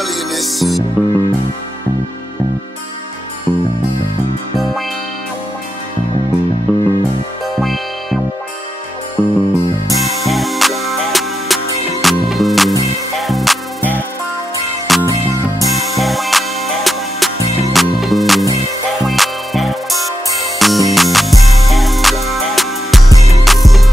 alienness.